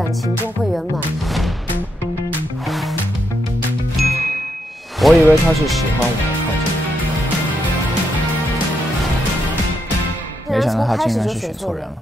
感情终会圆满。我以为他是喜欢我，靠近，没想到他竟然是选错人了。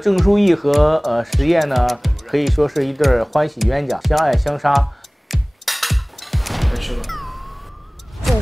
郑书意和呃石烨呢，可以说是一对欢喜冤家，相爱相杀。没事吧？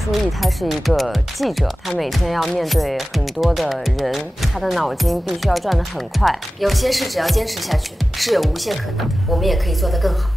郑书意他是一个记者，他每天要面对很多的人，他的脑筋必须要转得很快。有些事只要坚持下去，是有无限可能的，我们也可以做得更好。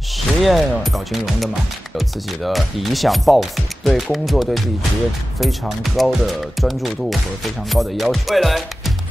实验搞金融的嘛，有自己的理想抱负，对工作对自己职业非常高的专注度和非常高的要求。未来，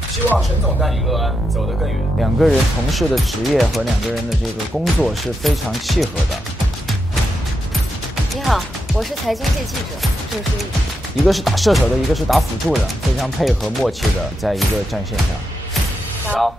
希望沈总带领乐安走得更远。两个人从事的职业和两个人的这个工作是非常契合的。我是财经界记者郑书意。一个是打射手的，一个是打辅助的，非常配合默契的，在一个战线上。好。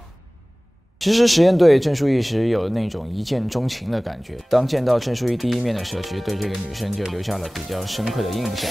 其实实验对郑书意时有那种一见钟情的感觉。当见到郑书意第一面的时候，其实对这个女生就留下了比较深刻的印象。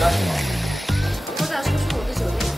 干什么？我想说说我的酒店。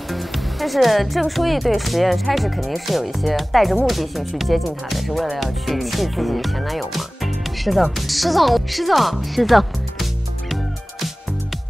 但是郑书意对实验开始肯定是有一些带着目的性去接近他的，是为了要去气自己的前男友嘛？石总，石总，石总，石总，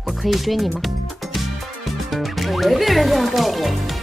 我可以追你吗？我没被人这样抱过，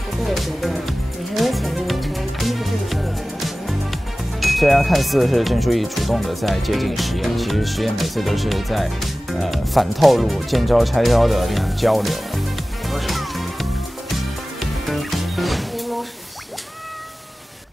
不过我觉得你很有潜力，从第一个对你说我的虽然看似是郑书意主动的在接近实验，其实实验每次都是在呃反套路、见招拆招的那样交流。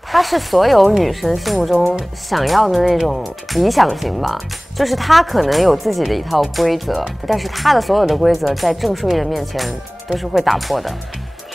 他是所有女生心目中想要的那种理想型吧，就是他可能有自己的一套规则，但是他的所有的规则在郑书意的面前都是会打破的。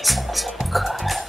怎么可爱？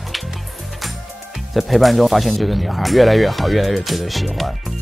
在陪伴中发现这个女孩越来越好，越来越值得喜欢。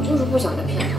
我就是不想再骗他。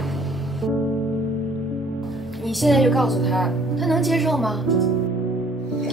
你现在就告诉他，他能接受吗？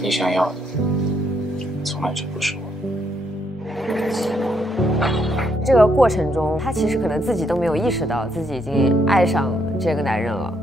你想要的，从来就不是我。这个过程中，他其实可能自己都没有意识到自己已经爱上这个男人了。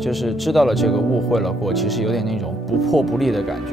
就是知道了这个误会了过，其实有点那种不破不立的感觉。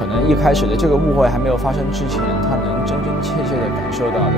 可能一开始的这个误会还没有发生之前，他能真真切切的感受到的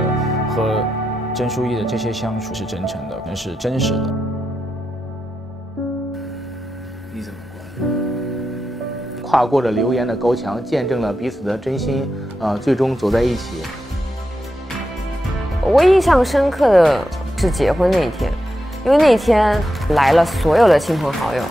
和郑书意的这些相处是真诚的，可能是真实的。你怎么过来？跨过了流言的高墙，见证了彼此的真心，呃，最终走在一起。我印象深刻的是结婚那一天，因为那天来了所有的亲朋好友。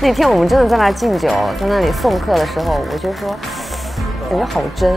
那天我们真的在那敬酒，在那里送客的时候，我就说，感觉好真。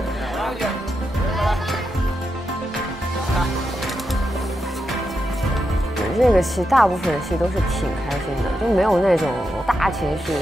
这个戏大部分的戏都是挺开心的，就没有那种大情绪，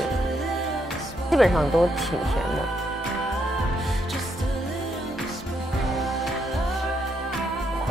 基本上都挺甜的。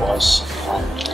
我喜欢你。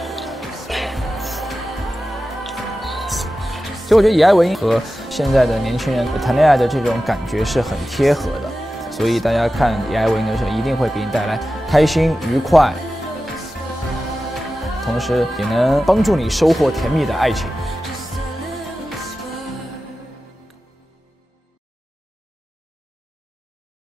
其实我觉得以爱为营和现在的年轻人谈恋爱的这种感觉是很贴合的，所以大家看以爱为营的时候，一定会给你带来开心、愉快，同时也能帮助你收获甜蜜的爱情。